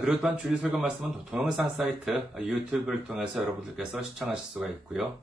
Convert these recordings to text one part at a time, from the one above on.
그리고 또한 주일 설교 말씀은 동영상 사이트 유튜브를 통해서 여러분들께서 시청하실 수가 있고요.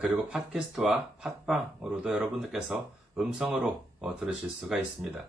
그리고 팟캐스트와 팟빵으로도 여러분들께서 음성으로 들으실 수가 있습니다.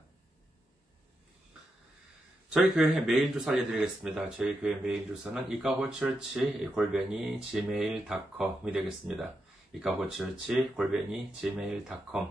저희 교회 메일 주소 알려드리겠습니다. 저희 교회 메일 주소는 이카호처치 골뱅이 gmail.com이 되겠습니다. 이카호처치 골뱅이 gmail.com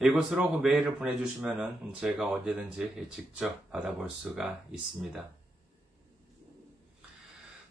이곳으로 메일을 보내주시면 제가 언제든지 직접 받아볼 수가 있습니다.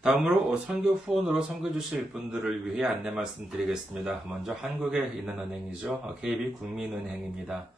다음으로 선교 후원으로 선교 주실 분들을 위해 안내 말씀드리겠습니다. 먼저 한국에 있는 은행이죠. KB 국민은행입니다.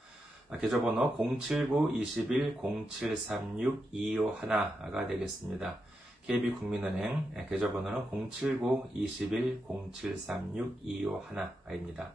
계좌번호 079-21-0736-251가 되겠습니다. KB 국민은행 계좌번호는 079-21-0736-251입니다.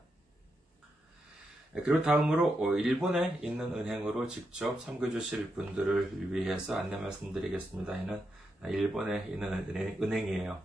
그리고 다음으로 일본에 있는 은행으로 직접 섬겨주실 분들을 위해서 안내 말씀드리겠습니다. 이는 일본에 있는 은행이에요.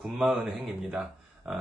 군마은행입니다.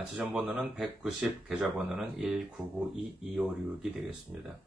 지점번호는 190, 계좌번호는 1992256이 되겠습니다.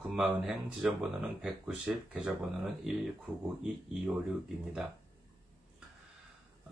군마은행 지점번호는 190, 계좌번호는 1992256입니다.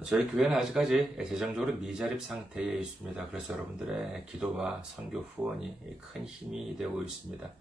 저희 교회는 아직까지 재정적으로 미자립 상태에 있습니다. 그래서 여러분들의 기도와 선교 후원이 큰 힘이 되고 있습니다.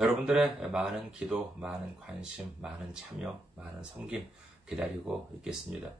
여러분들의 많은 기도, 많은 관심, 많은 참여, 많은 섬김 기다리고 있겠습니다.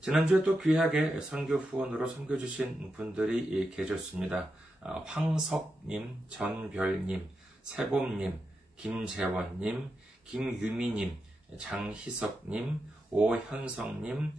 지난주에 또 귀하게 선교 후원으로 섬겨주신 분들이 계셨습니다. 황석님, 전별님, 세봄님, 김재원님, 김유미님, 장희석님, 오현성님,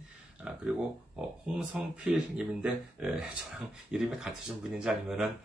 그리고 홍성필님인데 저랑 이름이 같으신 분인지 아니면은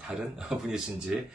다른 분이신지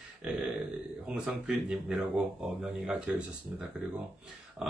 홍성필님이라고 명의가 되어 있었습니다. 그리고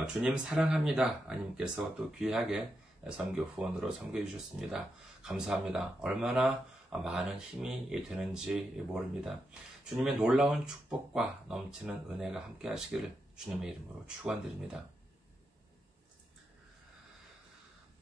주님 사랑합니다. 아님께서 또 귀하게 선교 후원으로 섬겨 주셨습니다. 감사합니다. 얼마나 많은 힘이 되는지 모릅니다. 주님의 놀라운 축복과 넘치는 은혜가 함께 하시기를 주님의 이름으로 축원드립니다.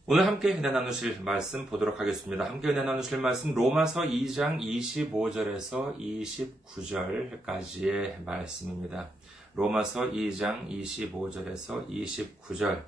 오늘 함께 은혜 나누실 말씀 보도록 하겠습니다. 함께 은혜 나누실 말씀 로마서 2장 25절에서 29절까지의 말씀입니다. 로마서 2장 25절에서 29절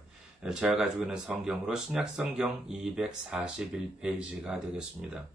제가 가지고 있는 성경으로 신약성경 241페이지가 되겠습니다.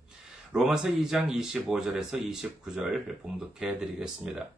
로마서 2장 25절에서 29절 봉독해 드리겠습니다.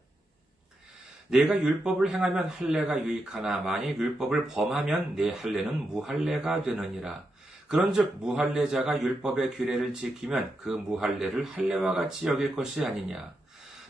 내가 율법을 행하면 할례가 유익하나 만일 율법을 범하면 내 할례는 무할례가 되느니라. 그런즉 무할례자가 율법의 규례를 지키면 그 무할례를 할례와 같이 여길 것이 아니냐.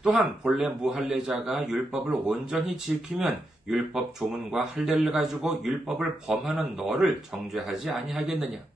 또한 본래 무할례자가 율법을 온전히 지키면 율법 조문과 할례를 가지고 율법을 범하는 너를 정죄하지 아니하겠느냐.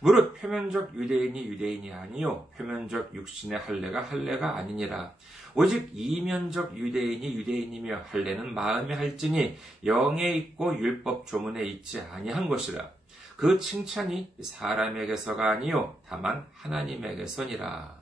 무릇 표면적 유대인이 유대인이 아니요 표면적 육신의 할례가 할례가 아니니라. 오직 이면적 유대인이 유대인이며 할례는 마음에 할지니 영에 있고 율법 조문에 있지 아니한 것이라. 그 칭찬이 사람에게서가 아니요 다만 하나님에게서니라.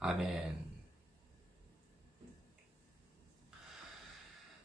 아멘.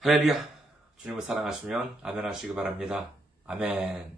할렐루야. 주님을 사랑하시면 아멘 하시기 바랍니다. 아멘.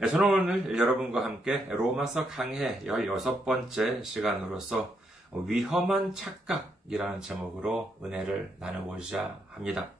네, 저는 오늘 여러분과 함께 로마서 강해 16번째 시간으로서 위험한 착각이라는 제목으로 은혜를 나누고자 합니다.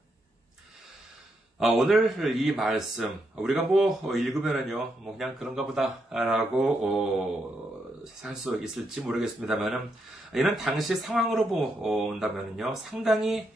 아, 오늘 이 말씀, 우리가 뭐 읽으면은요, 뭐 그냥 그런가 보다라고 어, 살수 있을지 모르겠습니다만은, 이는 당시 상황으로 본다면은요, 상당히 예,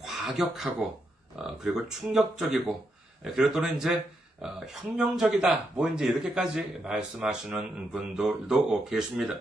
과격하고 어, 그리고 충격적이고 예, 그리고 또는 이제 어, 혁명적이다 뭐 이제 이렇게까지 말씀하시는 분들도 계십니다.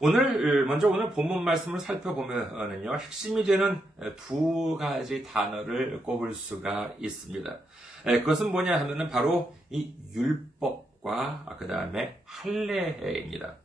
오늘 먼저 오늘 본문 말씀을 살펴보면은요 핵심이 되는 두 가지 단어를 꼽을 수가 있습니다. 예, 그것은 뭐냐 하면은 바로 이 율법과 그 다음에 할례입니다.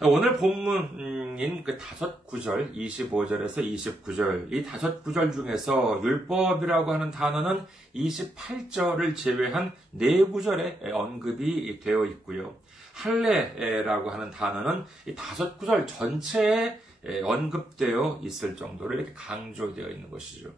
오늘 본문인 그 다섯 구절, 25절에서 29절, 이 다섯 구절 중에서 율법이라고 하는 단어는 28절을 제외한 네 구절에 언급이 되어 있고요. 할례라고 하는 단어는 이 다섯 구절 전체에 언급되어 있을 정도로 이렇게 강조되어 있는 것이죠.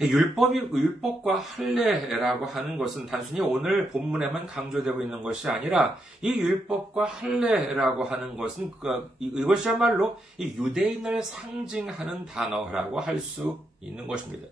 율법이 율법과 할례라고 하는 것은 단순히 오늘 본문에만 강조되고 있는 것이 아니라 이 율법과 할례라고 하는 것은 그, 이것이야말로 이 유대인을 상징하는 단어라고 할 수 있는 것입니다.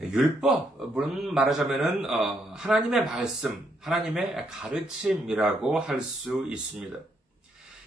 율법은 말하자면은 어, 하나님의 말씀, 하나님의 가르침이라고 할 수 있습니다.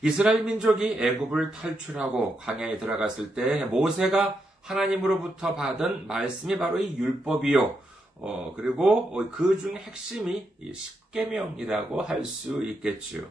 이스라엘 민족이 애굽을 탈출하고 광야에 들어갔을 때 모세가 하나님으로부터 받은 말씀이 바로 이 율법이요. 어, 그리고 그 중 핵심이 십계명이라고 할 수 있겠지요.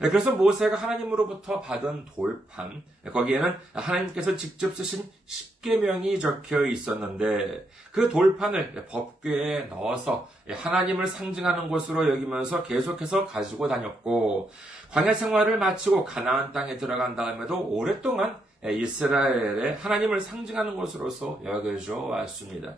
네, 그래서 모세가 하나님으로부터 받은 돌판 거기에는 하나님께서 직접 쓰신 십계명이 적혀 있었는데 그 돌판을 법궤에 넣어서 하나님을 상징하는 것으로 여기면서 계속해서 가지고 다녔고 광야 생활을 마치고 가나안 땅에 들어간 다음에도 오랫동안 이스라엘의 하나님을 상징하는 것으로서 여겨져 왔습니다.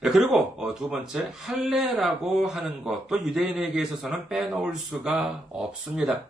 네, 그리고 어, 두 번째 할례라고 하는 것도 유대인에게 있어서는 빼놓을 수가 없습니다.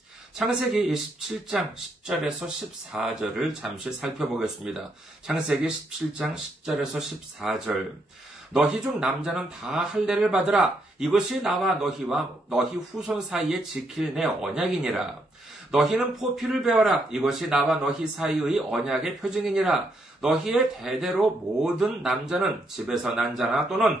창세기 17장 10절에서 14절을 잠시 살펴보겠습니다. 창세기 17장 10절에서 14절. 너희 중 남자는 다 할례를 받으라. 이것이 나와 너희와 너희 후손 사이에 지킬 내 언약이니라. 너희는 포피를 배워라. 이것이 나와 너희 사이의 언약의 표징이니라. 너희의 대대로 모든 남자는 집에서 난 자나 또는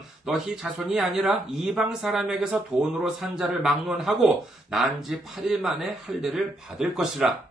너희 자손이 아니라 이방 사람에게서 돈으로 산 자를 막론하고 난 지 8일 만에 할례를 받을 것이라.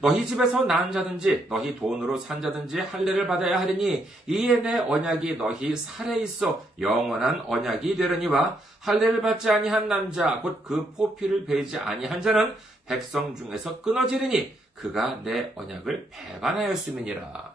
너희 집에서 난 자든지 너희 돈으로 산 자든지 할례를 받아야 하리니 이에 내 언약이 너희 살에 있어 영원한 언약이 되려니와 할례를 받지 아니한 남자 곧 그 포피를 베지 아니한 자는 백성 중에서 끊어지리니 그가 내 언약을 배반하였음이니라.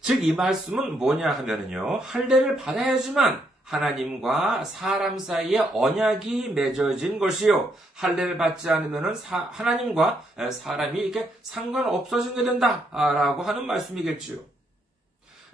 즉 이 말씀은 뭐냐 하면은요. 할례를 받아야지만 하나님과 사람 사이에 언약이 맺어진 것이요. 할례를 받지 않으면 하나님과 사람이 이렇게 상관없어지게 된다라고 하는 말씀이겠지요.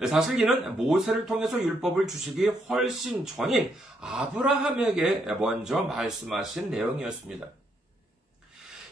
사실 이는 모세를 통해서 율법을 주시기 훨씬 전인 아브라함에게 먼저 말씀하신 내용이었습니다.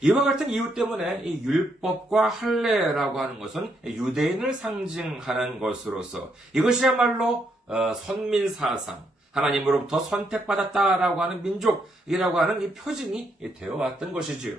이와 같은 이유 때문에 이 율법과 할례라고 하는 것은 유대인을 상징하는 것으로서 이것이야말로 어, 선민 사상, 하나님으로부터 선택받았다라고 하는 민족이라고 하는 이 표징이 되어 왔던 것이지요.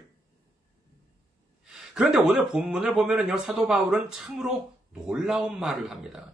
그런데 오늘 본문을 보면은요, 사도 바울은 참으로 놀라운 말을 합니다.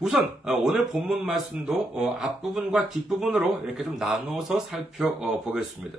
우선 어, 오늘 본문 말씀도 어, 앞부분과 뒷부분으로 이렇게 좀 나누어서 살펴보겠습니다.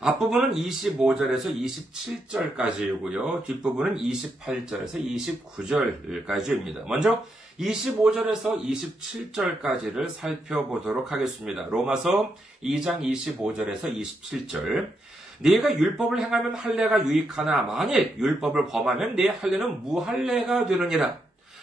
앞부분은 25절에서 27절까지이고요. 뒷부분은 28절에서 29절까지입니다. 먼저 25절에서 27절까지를 살펴보도록 하겠습니다. 로마서 2장 25절에서 27절. 네가 율법을 행하면 할례가 유익하나 만일 율법을 범하면 네 할례는 무할례가 되느니라.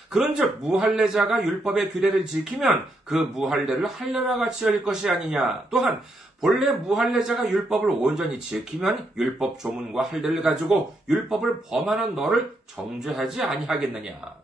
그런즉 무할례자가 율법의 규례를 지키면 그 무할례를 할례와 같이 할 것이 아니냐. 또한 본래 무할례자가 율법을 온전히 지키면 율법 조문과 할례를 가지고 율법을 범하는 너를 정죄하지 아니하겠느냐.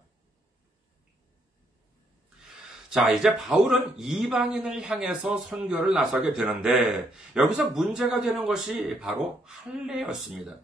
자, 이제 바울은 이방인을 향해서 선교를 나서게 되는데 여기서 문제가 되는 것이 바로 할례였습니다.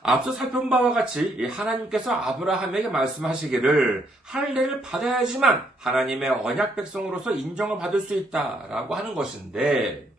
앞서 살펴본 바와 같이 하나님께서 아브라함에게 말씀하시기를 할례를 받아야지만 하나님의 언약 백성으로서 인정을 받을 수 있다라고 하는 것인데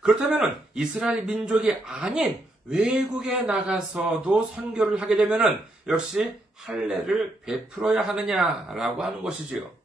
그렇다면 이스라엘 민족이 아닌 외국에 나가서도 선교를 하게 되면 역시 할례를 베풀어야 하느냐라고 하는 것이지요.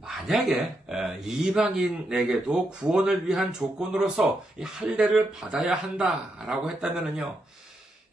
만약에 이방인에게도 구원을 위한 조건으로서 이 할례를 받아야 한다라고 했다면요.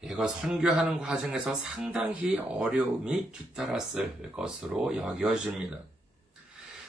이거 선교하는 과정에서 상당히 어려움이 뒤따랐을 것으로 여겨집니다.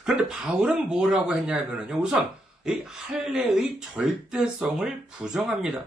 그런데 바울은 뭐라고 했냐면요. 우선 이 할례의 절대성을 부정합니다.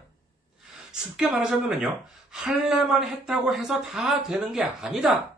쉽게 말하자면요. 할례만 했다고 해서 다 되는 게 아니다.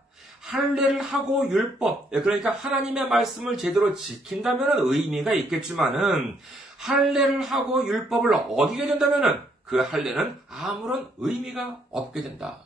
할례를 하고 율법, 예, 그러니까 하나님의 말씀을 제대로 지킨다면 의미가 있겠지만은 할례를 하고 율법을 어기게 된다면은 그 할례는 아무런 의미가 없게 된다.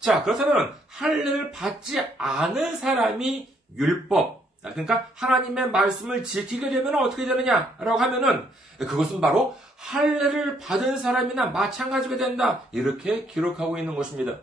자, 그렇다면 할례를 받지 않은 사람이 율법, 그러니까 하나님의 말씀을 지키게 되면 어떻게 되느냐라고 하면은 그것은 바로 할례를 받은 사람이나 마찬가지가 된다. 이렇게 기록하고 있는 것입니다.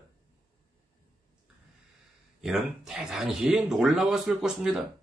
이는 대단히 놀라웠을 것입니다.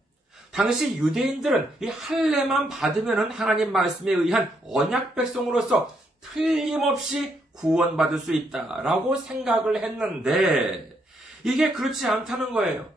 당시 유대인들은 이 할례만 받으면 하나님 말씀에 의한 언약 백성으로서 틀림없이 구원받을 수 있다라고 생각을 했는데 이게 그렇지 않다는 거예요.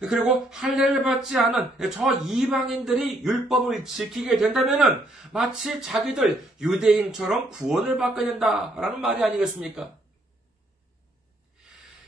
그리고 할례를 받지 않은 저 이방인들이 율법을 지키게 된다면 마치 자기들 유대인처럼 구원을 받게 된다라는 말이 아니겠습니까?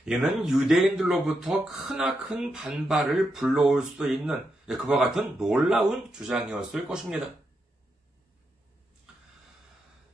이는 유대인들로부터 크나큰 반발을 불러올 수도 있는 그와 같은 놀라운 주장이었을 것입니다.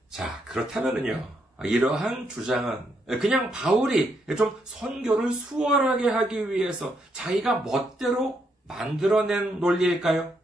자, 그렇다면요. 이러한 주장은 그냥 바울이 좀 선교를 수월하게 하기 위해서 자기가 멋대로 만들어낸 논리일까요?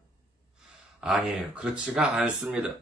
아니에요. 그렇지가 않습니다.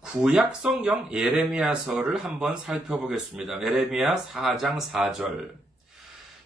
구약 성경 예레미야서를 한번 살펴보겠습니다. 예레미야 4장 4절.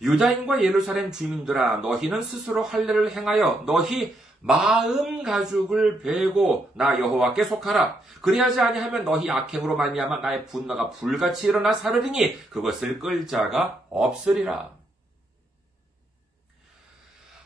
유다인과 예루살렘 주민들아 너희는 스스로 할례를 행하여 너희 마음 가죽을 베고 나 여호와께 속하라. 그리하지 아니하면 너희 악행으로 말미암아 나의 분노가 불같이 일어나 사르리니 그것을 끌 자가 없으리라.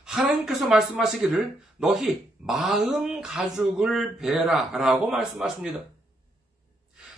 하나님께서 말씀하시기를 너희 마음 가죽을 베라라고 말씀하십니다.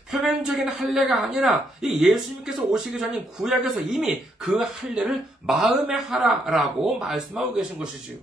표면적인 할례가 아니라 이 예수님께서 오시기 전인 구약에서 이미 그 할례를 마음에 하라라고 말씀하고 계신 것이지요.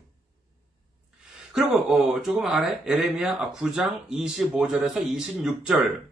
그리고 어, 조금 아래 에레미야 9장 25절에서 26절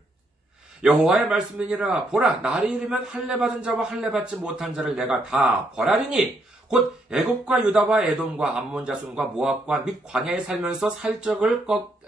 여호와의 말씀이니라 보라 날이 이르면 할례 받은 자와 할례 받지 못한 자를 내가 다 벌하리니 곧 애굽과 유다와 에돔과 암몬 자손과 모압과 및 광야에 살면서 살적을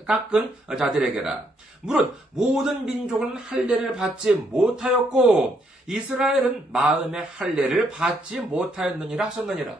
깎은 자들에게라. 물론 모든 민족은 할례를 받지 못하였고 이스라엘은 마음의 할례를 받지 못하였느니라 하셨느니라.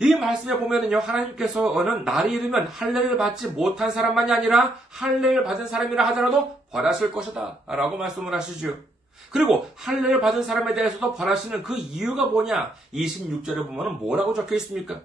이 말씀에 보면은요, 하나님께서는 날이 이르면 할례를 받지 못한 사람만이 아니라 할례를 받은 사람이라 하더라도 벌하실 것이다. 라고 말씀을 하시죠. 그리고 할례를 받은 사람에 대해서도 벌하시는 그 이유가 뭐냐? 26절에 보면 뭐라고 적혀 있습니까?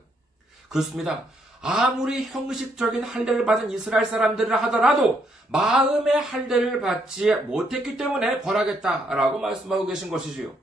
그렇습니다. 아무리 형식적인 할례를 받은 이스라엘 사람들을 하더라도 마음의 할례를 받지 못했기 때문에 벌하겠다라고 말씀하고 계신 것이지요.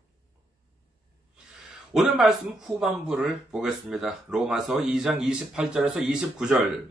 오늘 말씀 후반부를 보겠습니다. 로마서 2장 28절에서 29절.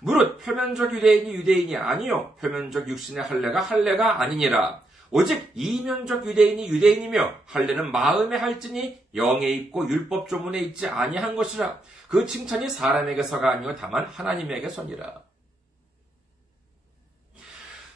무릇 표면적 유대인이 유대인이 아니요 표면적 육신의 할례가 할례가 아니니라. 오직 이면적 유대인이 유대인이며 할례는 마음에 할지니 영에 있고 율법 조문에 있지 아니한 것이라. 그 칭찬이 사람에게서가 아니요 다만 하나님에게서니라.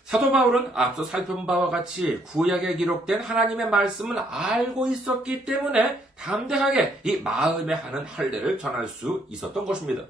사도 바울은 앞서 살펴본 바와 같이 구약에 기록된 하나님의 말씀을 알고 있었기 때문에 담대하게 이 마음에 하는 할례를 전할 수 있었던 것입니다.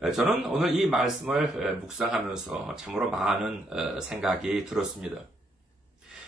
저는 오늘 이 말씀을 묵상하면서 참으로 많은 어, 생각이 들었습니다.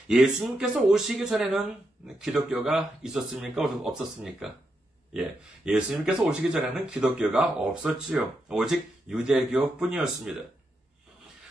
예수님께서 오시기 전에는 기독교가 있었습니까? 없었습니까? 예, 예수님께서 오시기 전에는 기독교가 없었지요. 오직 유대교 뿐이었습니다.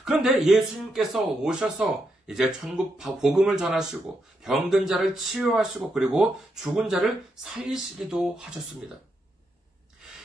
그런데 예수님께서 오셔서 이제 천국 복음을 전하시고 병든 자를 치유하시고 그리고 죽은 자를 살리시기도 하셨습니다.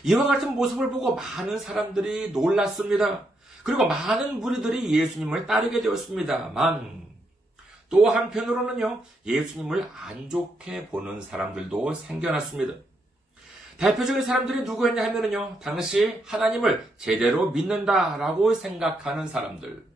이와 같은 모습을 보고 많은 사람들이 놀랐습니다. 그리고 많은 무리들이 예수님을 따르게 되었습니다만 또 한편으로는요, 예수님을 안 좋게 보는 사람들도 생겨났습니다. 대표적인 사람들이 누구였냐 하면은요, 당시 하나님을 제대로 믿는다라고 생각하는 사람들.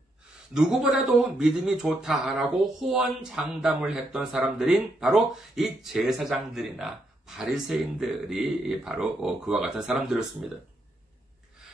누구보다도 믿음이 좋다라고 호언 장담을 했던 사람들인 바로 이 제사장들이나 바리새인들이 바로 어, 그와 같은 사람들이었습니다.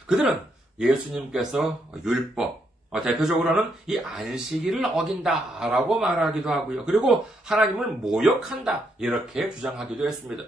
그들은 예수님께서 율법, 어, 대표적으로는 이 안식일을 어긴다라고 말하기도 하고요. 그리고 하나님을 모욕한다 이렇게 주장하기도 했습니다.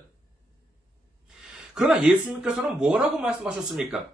그러나 예수님께서는 뭐라고 말씀하셨습니까?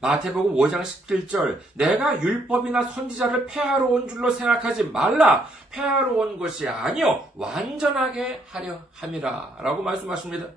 마태복음 5장 17절 내가 율법이나 선지자를 폐하러 온 줄로 생각하지 말라 폐하러 온 것이 아니요 완전하게 하려 함이라 라고 말씀하십니다.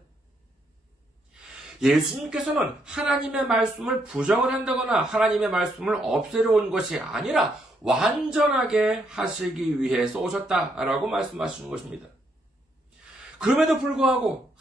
예수님께서는 하나님의 말씀을 부정을 한다거나 하나님의 말씀을 없애려 온 것이 아니라 완전하게 하시기 위해서 오셨다라고 말씀하시는 것입니다. 그럼에도 불구하고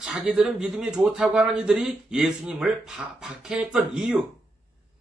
자기들은 믿음이 좋다고 하는 이들이 예수님을 바, 박해했던 이유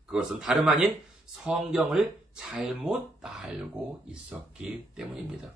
그것은 다름 아닌 성경을 잘못 알고 있었기 때문입니다.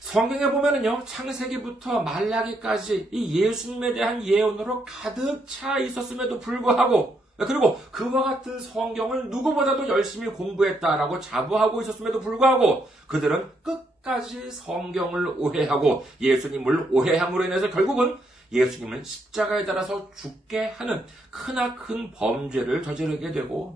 성경에 보면은요, 창세기부터 말라기까지 이 예수님에 대한 예언으로 가득 차 있었음에도 불구하고, 그리고 그와 같은 성경을 누구보다도 열심히 공부했다라고 자부하고 있었음에도 불구하고, 그들은 끝 까지 성경을 오해하고 예수님을 오해함으로 인해서 결국은 예수님을 십자가에 달아서 죽게 하는 크나큰 범죄를 저지르게 되고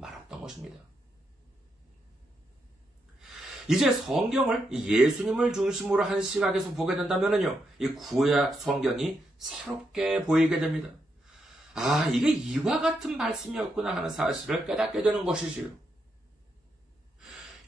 말았던 것입니다. 이제 성경을 예수님을 중심으로 한 시각에서 보게 된다면요, 이 구약 성경이 새롭게 보이게 됩니다. 아, 이게 이와 같은 말씀이었구나 하는 사실을 깨닫게 되는 것이지요.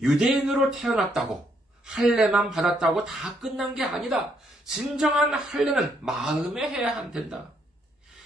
유대인으로 태어났다고, 할례만 받았다고 다 끝난 게 아니다. 진정한 할례는 마음에 해야 한다.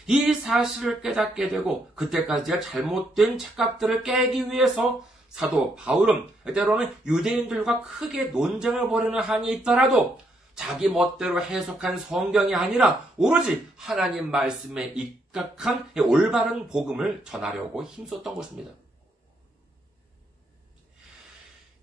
이 사실을 깨닫게 되고 그때까지의 잘못된 착각들을 깨기 위해서 사도 바울은 때로는 유대인들과 크게 논쟁을 벌이는 한이 있더라도 자기 멋대로 해석한 성경이 아니라 오로지 하나님 말씀에 입각한 올바른 복음을 전하려고 힘썼던 것입니다.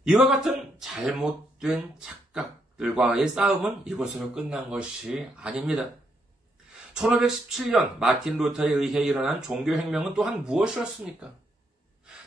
이와 같은 잘못 된 착각들과의 싸움은 이것으로 끝난 것이 아닙니다. 1517년 마틴 루터에 의해 일어난 종교혁명은 또한 무엇이었습니까?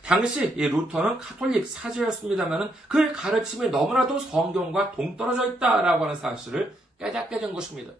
당시 이 루터는 카톨릭 사제였습니다만 그의 가르침이 너무나도 성경과 동떨어져 있다라고 하는 사실을 깨닫게 된 것입니다.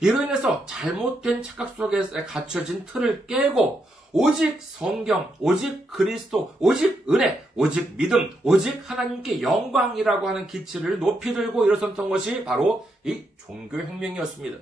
이로 인해서 잘못된 착각 속에 갇혀진 틀을 깨고 오직 성경, 오직 그리스도, 오직 은혜, 오직 믿음, 오직 하나님께 영광이라고 하는 기치를 높이 들고 일어섰던 것이 바로 이 종교혁명이었습니다.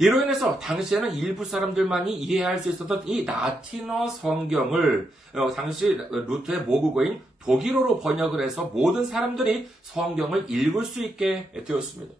이로 인해서 당시에는 일부 사람들만이 이해할 수 있었던 이 라틴어 성경을 어, 당시 루트의 모국어인 독일어로 번역을 해서 모든 사람들이 성경을 읽을 수 있게 되었습니다.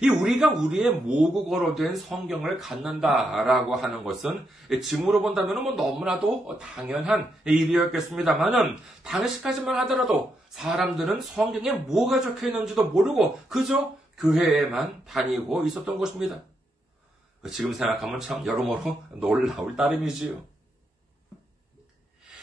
이 우리가 우리의 모국어로 된 성경을 갖는다라고 하는 것은 지금으로 본다면 뭐 너무나도 당연한 일이었겠습니다만은 당시까지만 하더라도 사람들은 성경에 뭐가 적혀 있는지도 모르고 그저 교회에만 다니고 있었던 것입니다. 지금 생각하면 참 여러모로 놀라울 따름이지요.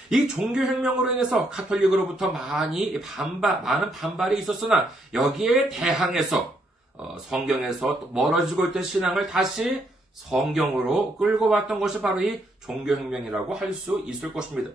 이 종교혁명으로 인해서 카톨릭으로부터 많이 반발, 많은 반발이 있었으나 여기에 대항해서 어, 성경에서 멀어지고 있던 신앙을 다시 성경으로 끌고 왔던 것이 바로 이 종교혁명이라고 할 수 있을 것입니다.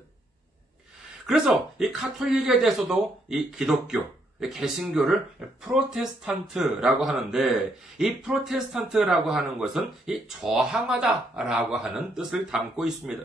그래서 이 카톨릭에 대해서도 이 기독교, 개신교를 프로테스탄트라고 하는데 이 프로테스탄트라고 하는 것은 이 저항하다라고 하는 뜻을 담고 있습니다.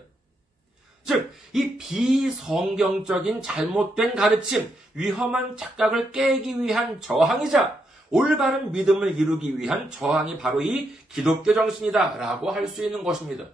즉, 이 비성경적인 잘못된 가르침, 위험한 착각을 깨기 위한 저항이자 올바른 믿음을 이루기 위한 저항이 바로 이 기독교 정신이다 라고 할 수 있는 것입니다.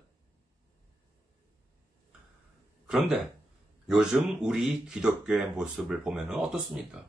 그런데 요즘 우리 기독교의 모습을 보면 어떻습니까?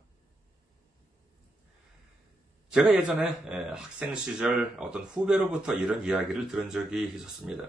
제가 예전에 학생 시절 어떤 후배로부터 이런 이야기를 들은 적이 있었습니다.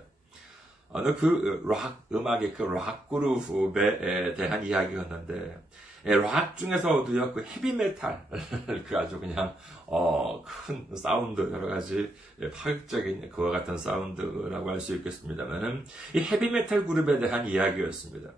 어느 그 락 음악의 그 락 그룹에 대한 이야기였는데 락 중에서도요 그 헤비메탈 그 아주 그냥 어, 큰 사운드 여러 가지 파격적인 그와 같은 사운드라고 할 수 있겠습니다만은 이 헤비메탈 그룹에 대한 이야기였습니다.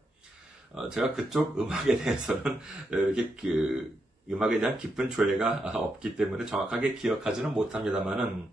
어, 제가 그쪽 음악에 대해서는 이렇게 그 음악에 대한 깊은 조예가 없기 때문에 정확하게 기억하지는 못합니다만은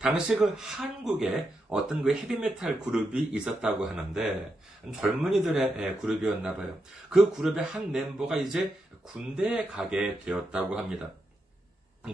당시 그 한국에 어떤 그 헤비메탈 그룹이 있었다고 하는데 젊은이들의 예, 그룹이었나 봐요. 그 그룹의 한 멤버가 이제 군대에 가게 되었다고 합니다.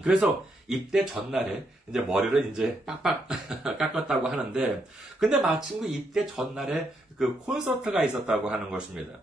그래서 입대 전날에 이제 머리를 이제 빡빡 깎았다고 하는데 근데 마침 그 입대 전날에 그 콘서트가 있었다고 하는 것입니다.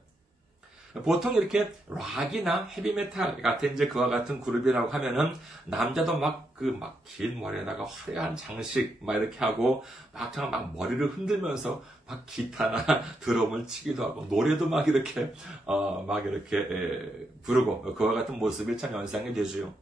보통 이렇게 락이나 헤비메탈 같은 이제 그와 같은 그룹이라고 하면은 남자도 막 그 막 긴 머리에다가 화려한 장식 막 이렇게 하고 막창 막 머리를 흔들면서 막 기타나 드럼을 치기도 하고 노래도 막 이렇게 어 막 이렇게 에, 부르고 그와 같은 모습이 참 연상이 되죠.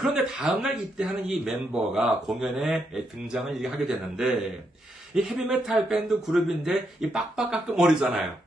그런데 다음날 이때 하는 이 멤버가 공연에 등장을 하게 되는데 이 헤비메탈 밴드 그룹인데 이 빡빡 깎은 머리잖아요.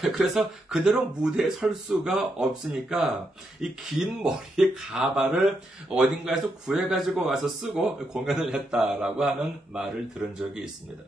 그래서 그대로 무대에 설 수가 없으니까 이 긴 머리의 가발을 어딘가에서 구해가지고 와서 쓰고 공연을 했다라고 하는 말을 들은 적이 있습니다.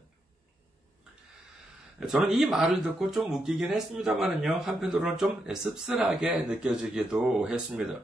저는 이 말을 듣고 좀 웃기긴 했습니다만은요, 한편으로는 좀 씁쓸하게 느껴지기도 했습니다.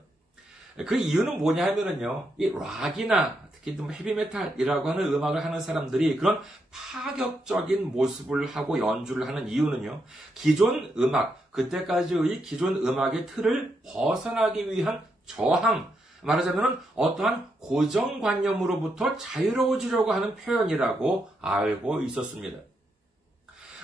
그 이유는 뭐냐 하면은요, 이 락이나 특히 좀 헤비메탈이라고 하는 음악을 하는 사람들이 그런 파격적인 모습을 하고 연주를 하는 이유는요. 기존 음악, 그때까지의 기존 음악의 틀을 벗어나기 위한 저항, 말하자면 어떠한 고정관념으로부터 자유로워지려고 하는 표현이라고 알고 있었습니다.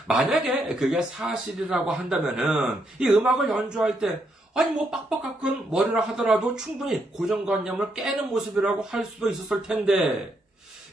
만약에 그게 사실이라고 한다면은 이 음악을 연주할 때 아니 뭐 빡빡한 머리를 하더라도 충분히 고정관념을 깨는 모습이라고 할 수도 있었을 텐데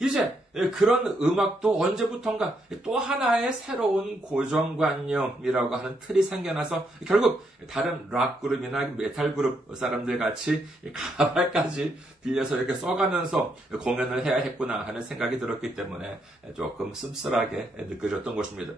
이제 그런 음악도 언제부턴가 또 하나의 새로운 고정관념이라고 하는 틀이 생겨나서 결국 다른 락 그룹이나 메탈 그룹 사람들 같이 가발까지 빌려서 이렇게 써가면서 공연을 해야 했구나 하는 생각이 들었기 때문에 조금 씁쓸하게 느껴졌던 것입니다.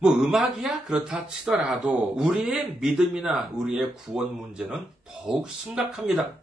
뭐 음악이야 그렇다 치더라도 우리의 믿음이나 우리의 구원 문제는 더욱 심각합니다.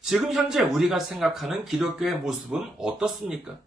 지금 현재 우리가 생각하는 기독교의 모습은 어떻습니까?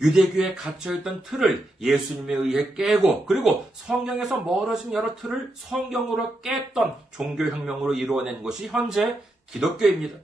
유대교에 갇혀있던 틀을 예수님에 의해 깨고 그리고 성경에서 멀어진 여러 틀을 성경으로 깼던 종교혁명으로 이루어낸 것이 현재 기독교입니다.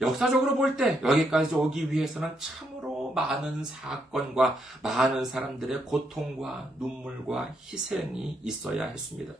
역사적으로 볼 때 여기까지 오기 위해서는 참으로 많은 사건과 많은 사람들의 고통과 눈물과 희생이 있어야 했습니다.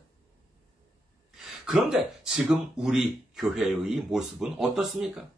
그런데 지금 우리 교회의 모습은 어떻습니까?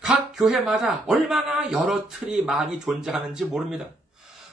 각 교회마다 얼마나 여러 틀이 많이 존재하는지 모릅니다.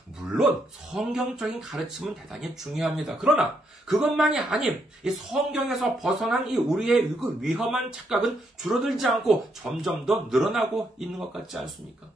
물론 성경적인 가르침은 대단히 중요합니다. 그러나 그것만이 아닌 이 성경에서 벗어난 이 우리의 그 위험한 착각은 줄어들지 않고 점점 더 늘어나고 있는 것 같지 않습니까?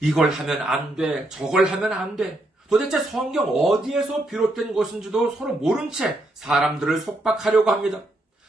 이걸 하면 안 돼, 저걸 하면 안 돼. 도대체 성경 어디에서 비롯된 것인지도 서로 모른 채 사람들을 속박하려고 합니다.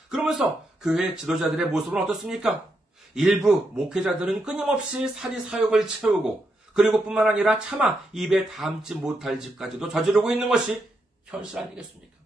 그러면서 교회 지도자들의 모습은 어떻습니까? 일부 목회자들은 끊임없이 사리 사욕을 채우고 그리고 뿐만 아니라 차마 입에 담지 못할 짓까지도 저지르고 있는 것이 현실 아니겠습니까?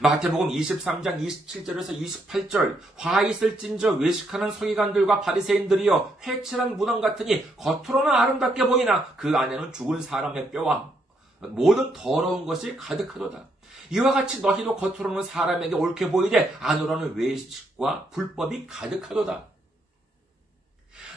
마태복음 23장 27절에서 28절 화 있을진저 외식하는 서기관들과 바리새인들이여 회칠한 무덤 같으니 겉으로는 아름답게 보이나 그 안에는 죽은 사람의 뼈와 모든 더러운 것이 가득하도다. 이와 같이 너희도 겉으로는 사람에게 옳게 보이되 안으로는 외식과 불법이 가득하도다.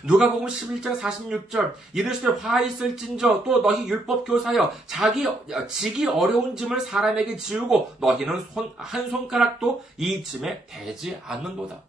누가복음 11장 46절 이르시되 화 있을진저 또 너희 율법 교사여 자기 지기 어려운 짐을 사람에게 지우고 너희는 손, 한 손가락도 이 짐에 대지 않는도다.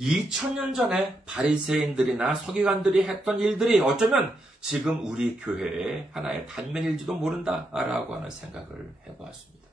2000년 전에 바리새인들이나 서기관들이 했던 일들이 어쩌면 지금 우리 교회의 하나의 단면일지도 모른다라고 하는 생각을 해보았습니다.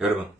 여러분,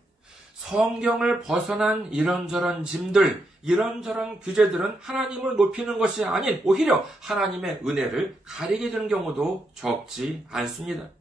성경을 벗어난 이런저런 짐들, 이런저런 규제들은 하나님을 높이는 것이 아닌 오히려 하나님의 은혜를 가리게 되는 경우도 적지 않습니다.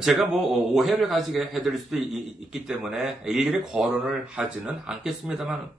제가 뭐 오해를 가지게 해드릴 수도 있기 때문에 일일이 거론을 하지는 않겠습니다만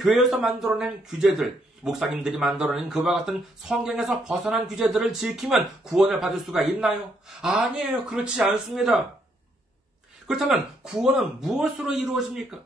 교회에서 만들어낸 규제들, 목사님들이 만들어낸 그와 같은 성경에서 벗어난 규제들을 지키면 구원을 받을 수가 있나요? 아니에요. 그렇지 않습니다. 그렇다면 구원은 무엇으로 이루어집니까?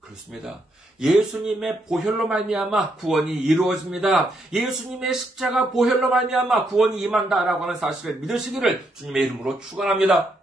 그렇습니다. 예수님의 보혈로 말미암아 구원이 이루어집니다. 예수님의 십자가 보혈로 말미암아 구원이 임한다라고 하는 사실을 믿으시기를 주님의 이름으로 축원합니다.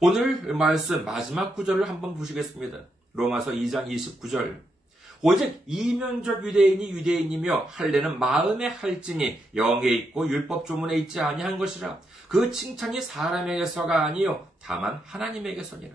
오늘 말씀 마지막 구절을 한번 보시겠습니다. 로마서 2장 29절. 오직 이면적 유대인이 유대인이며 할례는 마음에 할지니 영에 있고 율법 조문에 있지 아니한 것이라 그 칭찬이 사람에게서가 아니요 다만 하나님에게서니라.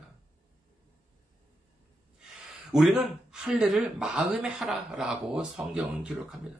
우리는 할례를 마음에 하라라고 성경은 기록합니다.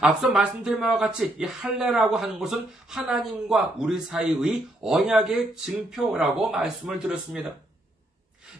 앞서 말씀드린 바와 같이 이 할례라고 하는 것은 하나님과 우리 사이의 언약의 증표라고 말씀을 드렸습니다.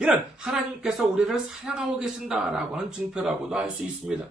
이는 하나님께서 우리를 사랑하고 계신다라고 하는 증표라고도 할 수 있습니다.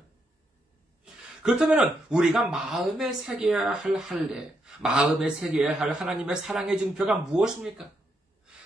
그렇다면 우리가 마음에 새겨야 할 할례, 마음에 새겨야 할 하나님의 사랑의 증표가 무엇입니까?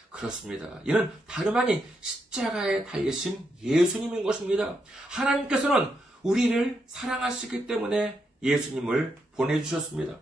그렇습니다. 이는 다름 아닌 십자가에 달리신 예수님인 것입니다. 하나님께서는 우리를 사랑하시기 때문에 예수님을 보내주셨습니다.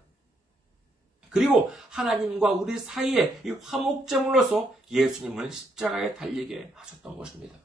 그리고 하나님과 우리 사이에 이 화목제물로서 예수님을 십자가에 달리게 하셨던 것입니다.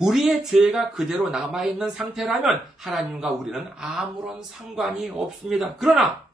우리의 죄가 그대로 남아있는 상태라면 하나님과 우리는 아무런 상관이 없습니다. 그러나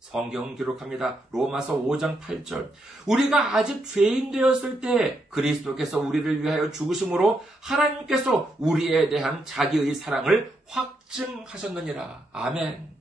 성경은 기록합니다. 로마서 5장 8절. 우리가 아직 죄인 되었을 때 그리스도께서 우리를 위하여 죽으심으로 하나님께서 우리에 대한 자기의 사랑을 확증하셨느니라. 아멘.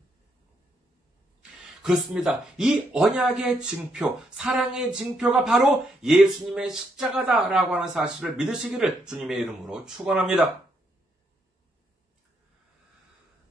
그렇습니다. 이 언약의 증표, 사랑의 증표가 바로 예수님의 십자가다라고 하는 사실을 믿으시기를 주님의 이름으로 축원합니다.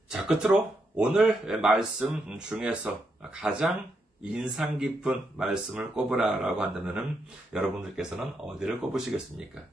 자, 끝으로 오늘 말씀 중에서 가장 인상 깊은 말씀을 꼽으라라고 한다면 여러분들께서는 어디를 꼽으시겠습니까?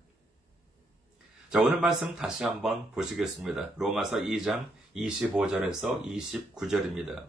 자, 오늘 말씀 다시 한번 보시겠습니다. 로마서 2장 25절에서 29절입니다.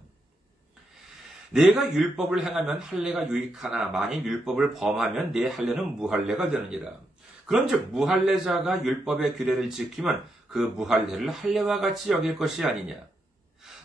내가 율법을 행하면 할례가 유익하나 만일 율법을 범하면 내 할례는 무할례가 되느니라. 그런즉 무할례자가 율법의 규례를 지키면 그 무할례를 할례와 같이 여길 것이 아니냐.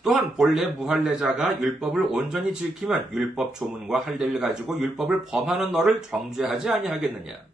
또한 본래 무할례자가 율법을 온전히 지키면 율법 조문과 할례를 가지고 율법을 범하는 너를 정죄하지 아니하겠느냐.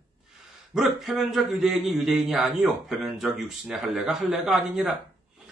무릇 표면적 유대인이 유대인이 아니요 표면적 육신의 할례가 할례가 아니니라.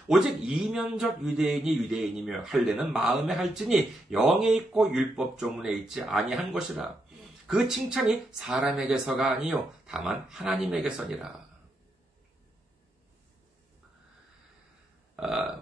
오직 이면적 유대인이 유대인이며 할례는 마음에 할지니 영에 있고 율법 조문에 있지 아니한 것이라. 그 칭찬이 사람에게서가 아니요 다만 하나님에게서니라.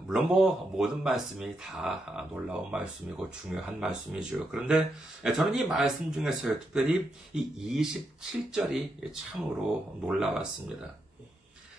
물론 뭐 모든 말씀이 다 놀라운 말씀이고 중요한 말씀이죠. 그런데 저는 이 말씀 중에서 특별히 이 27절이 참으로 놀라웠습니다.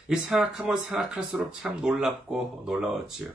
이 생각하면 생각할수록 참 놀랍고 놀라웠지요.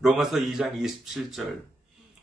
로마서 2장 27절.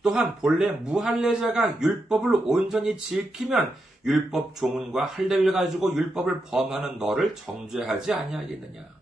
또한 본래 무할례자가 율법을 온전히 지키면 율법 조문과 할례를 가지고 율법을 범하는 너를 정죄하지 아니하겠느냐.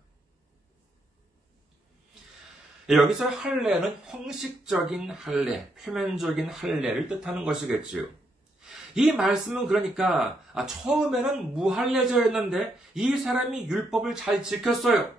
여기서 할례는 형식적인 할례, 표면적인 할례를 뜻하는 것이겠지요. 이 말씀은 그러니까 아, 처음에는 무할례자였는데 이 사람이 율법을 잘 지켰어요.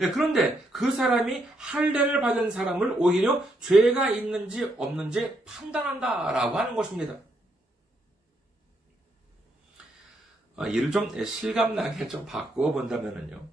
예, 그런데 그 사람이 할례를 받은 사람을 오히려 죄가 있는지 없는지 판단한다라고 하는 것입니다. 아, 이를 좀 실감나게 좀 바꾸어 본다면요.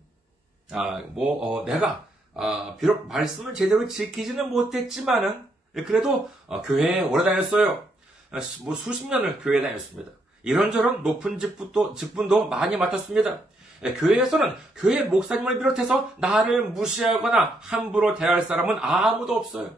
아, 뭐, 어, 내가 어, 비록 말씀을 제대로 지키지는 못했지만은 그래도 어, 교회에 오래 다녔어요. 어, 뭐 수십 년을 교회에 다녔습니다. 이런저런 높은 직분도, 직분도 많이 맡았습니다. 예, 교회에서는 교회 목사님을 비롯해서 나를 무시하거나 함부로 대할 사람은 아무도 없어요.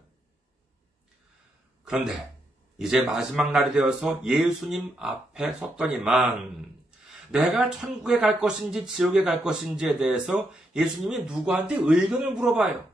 그런데 이제 마지막 날이 되어서 예수님 앞에 섰더니만 내가 천국에 갈 것인지 지옥에 갈 것인지에 대해서 예수님이 누구한테 의견을 물어봐요.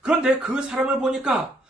그런데 그 사람을 보니까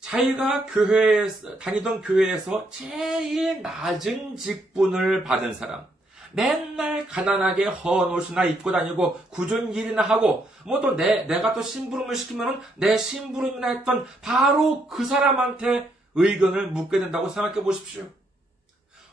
자기가 교회에 다니던 교회에서 제일 낮은 직분을 받은 사람, 맨날 가난하게 헌 옷이나 입고 다니고 굳은 일이나 하고 뭐 또 내 내가 또 심부름을 시키면은 내 심부름이나 했던 바로 그 사람한테 의견을 묻게 된다고 생각해 보십시오.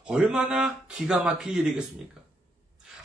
얼마나 기가 막힐 일이겠습니까?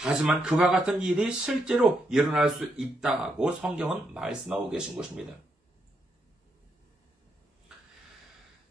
하지만 그와 같은 일이 실제로 일어날 수 있다고 성경은 말씀하고 계신 것입니다.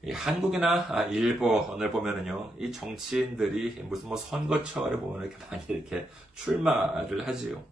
한국이나 일본을 보면은요, 이 정치인들이 무슨 뭐 선거철에 보면 이렇게 많이 이렇게 출마를 하지요.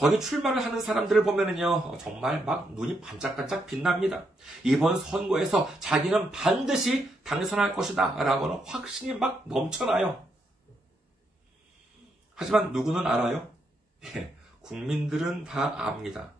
거기 출마를 하는 사람들을 보면은요, 정말 막 눈이 반짝반짝 빛납니다. 이번 선거에서 자기는 반드시 당선할 것이다. 라고는 확신이 막 넘쳐나요. 하지만 누구는 알아요? 예, 국민들은 다 압니다.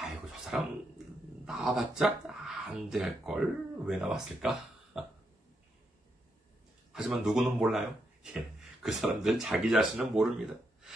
아이고, 저 사람 나와봤자 안 될 걸? 왜 나왔을까? 하지만 누구는 몰라요? 예, 그 사람들 자기 자신은 모릅니다.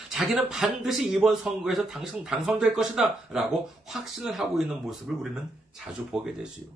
자기는 반드시 이번 선거에서 당선, 당선될 것이다. 라고 확신을 하고 있는 모습을 우리는 자주 보게 되지요.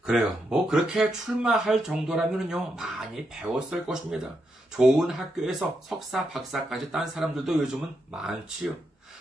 그래요. 뭐, 그렇게 출마할 정도라면요, 많이 배웠을 것입니다. 좋은 학교에서 석사, 박사까지 딴 사람들도 요즘은 많지요.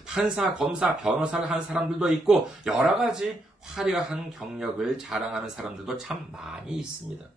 판사, 검사, 변호사를 한 사람들도 있고, 여러 가지 화려한 경력을 자랑하는 사람들도 참 많이 있습니다.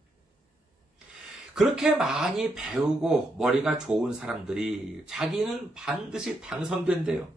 그렇게 많이 배우고 머리가 좋은 사람들이 자기는 반드시 당선된대요.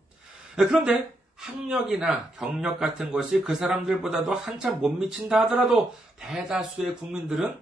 그런데 학력이나 경력 같은 것이 그 사람들보다도 한참 못 미친다 하더라도 대다수의 국민들은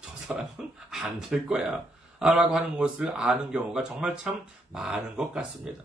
저 사람은 안 될 거야. 라고 하는 것을 아는 경우가 정말 참 많은 것 같습니다.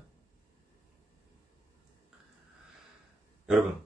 여러분,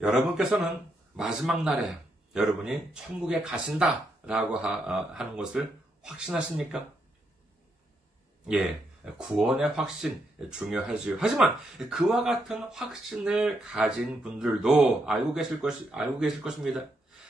여러분께서는 마지막 날에 여러분이 천국에 가신다 라고 하, 는 것을 확신하십니까? 예, 구원의 확신 중요하지요. 하지만 그와 같은 확신을 가진 분들도 알고 계실 것이 알고 계실 것입니다.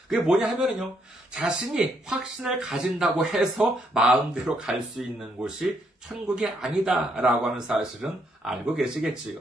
그게 뭐냐 하면은요, 자신이 확신을 가진다고 해서 마음대로 갈 수 있는 곳이 천국이 아니다라고 하는 사실은 알고 계시겠지요.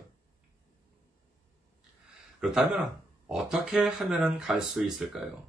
그렇다면 어떻게 하면은 갈 수 있을까요?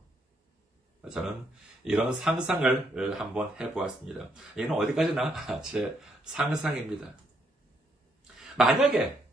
저는 이런 상상을 한번 해보았습니다. 얘는 어디까지나 제 상상입니다. 만약에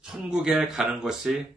천국에 가는 것이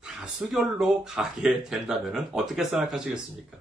다수결로 가게 된다면 어떻게 생각하시겠습니까?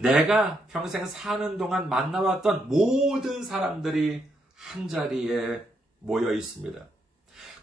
내가 평생 사는 동안 만나왔던 모든 사람들이 한 자리에 모여 있습니다.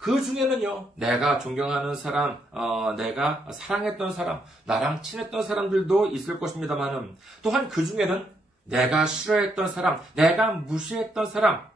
그 중에는요, 내가 존경하는 사람, 어, 내가 사랑했던 사람, 나랑 친했던 사람들도 있을 것입니다만은, 또한 그 중에는 내가 싫어했던 사람, 내가 무시했던 사람,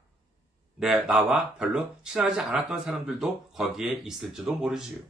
내, 나와 별로 친하지 않았던 사람들도 거기에 있을지도 모르지요.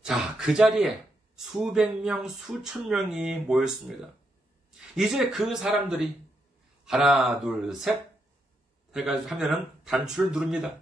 자, 그 자리에 수백 명, 수천 명이 모였습니다. 이제 그 사람들이 하나, 둘, 셋, 해가지고 하면은 단추를 누릅니다.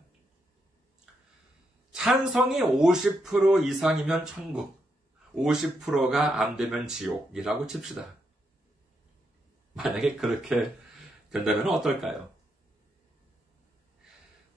찬성이 50% 이상이면 천국, 50%가 안 되면 지옥이라고 칩시다. 만약에 그렇게 된다면 어떨까요?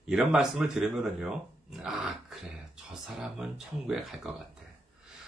이런 말씀을 들으면은요, 아, 그래. 저 사람은 천국에 갈 것 같아.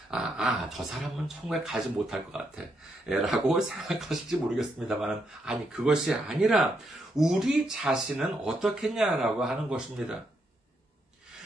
아, 아, 저 사람은 천국에 가지 못할 것 같아. 라고 생각하실지 모르겠습니다만, 아니, 그것이 아니라, 우리 자신은 어떻겠냐라고 하는 것입니다.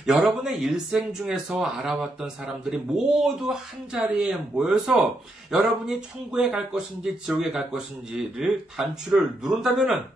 여러분의 일생 중에서 알아왔던 사람들이 모두 한 자리에 모여서 여러분이 천국에 갈 것인지 지옥에 갈 것인지를 단추를 누른다면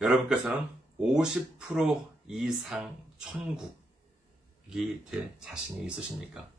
여러분께서는 50% 이상 천국이 될 자신이 있으십니까?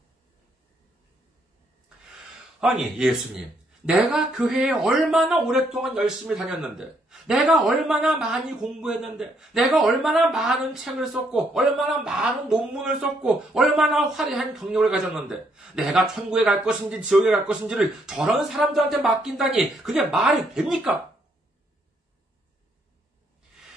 아니, 예수님. 내가 교회에 얼마나 오랫동안 열심히 다녔는데, 내가 얼마나 많이 공부했는데, 내가 얼마나 많은 책을 썼고, 얼마나 많은 논문을 썼고, 얼마나 화려한 경력을 가졌는데, 내가 천국에 갈 것인지 지옥에 갈 것인지를 저런 사람들한테 맡긴다니, 그게 말이 됩니까?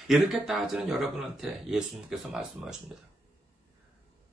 이렇게 따지는 여러분한테 예수님께서 말씀하십니다.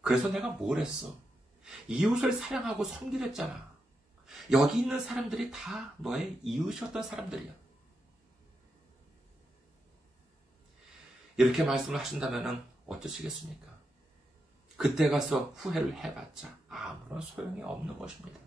그래서 내가 뭘 했어? 이웃을 사랑하고 섬기랬잖아. 여기 있는 사람들이 다 너의 이웃이었던 사람들이야. 이렇게 말씀을 하신다면 어떠시겠습니까? 그때 가서 후회를 해봤자 아무런 소용이 없는 것입니다.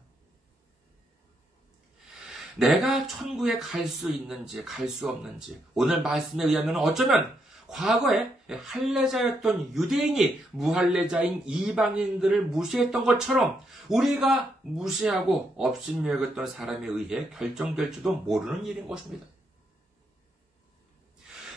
내가 천국에 갈 수 있는지 갈 수 없는지 오늘 말씀에 의하면 어쩌면 과거에 할례자였던 유대인이 무할례자인 이방인들을 무시했던 것처럼 우리가 무시하고 업신여 여겼던 사람에 의해 결정될지도 모르는 일인 것입니다.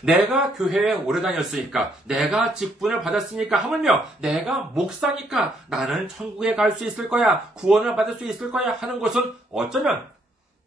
내가 교회에 오래 다녔으니까, 내가 직분을 받았으니까, 하물며 내가 목사니까 나는 천국에 갈 수 있을 거야, 구원을 받을 수 있을 거야 하는 것은 어쩌면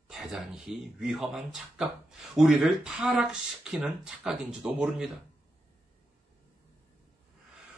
대단히 위험한 착각, 우리를 타락시키는 착각인지도 모릅니다.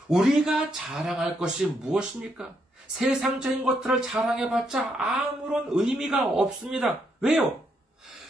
우리가 자랑할 것이 무엇입니까? 세상적인 것들을 자랑해봤자 아무런 의미가 없습니다. 왜요?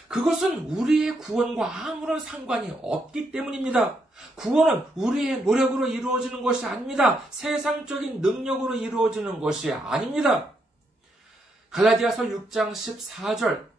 그것은 우리의 구원과 아무런 상관이 없기 때문입니다. 구원은 우리의 노력으로 이루어지는 것이 아닙니다. 세상적인 능력으로 이루어지는 것이 아닙니다. 갈라디아서 6장 14절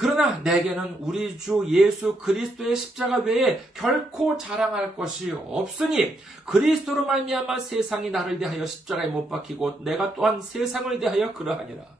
그러나 내게는 우리 주 예수 그리스도의 십자가 외에 결코 자랑할 것이 없으니 그리스도로 말미암아 세상이 나를 대하여 십자가에 못 박히고 내가 또한 세상을 대하여 그러하니라.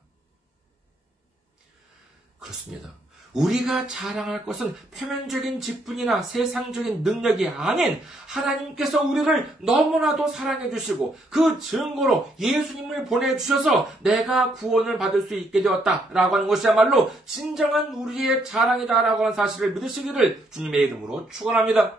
그렇습니다. 우리가 자랑할 것은 표면적인 직분이나 세상적인 능력이 아닌 하나님께서 우리를 너무나도 사랑해 주시고 그 증거로 예수님을 보내주셔서 내가 구원을 받을 수 있게 되었다라고 하는 것이야말로 진정한 우리의 자랑이다라고 하는 사실을 믿으시기를 주님의 이름으로 축원합니다.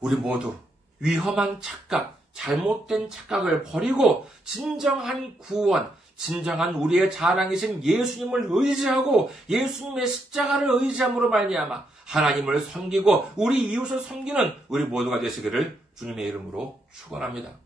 우리 모두 위험한 착각, 잘못된 착각을 버리고 진정한 구원, 진정한 우리의 자랑이신 예수님을 의지하고 예수님의 십자가를 의지함으로 말미암아 하나님을 섬기고 우리 이웃을 섬기는 우리 모두가 되시기를 주님의 이름으로 축원합니다.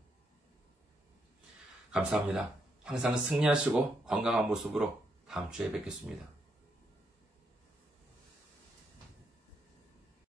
감사합니다. 항상 승리하시고 건강한 모습으로 다음 주에 뵙겠습니다.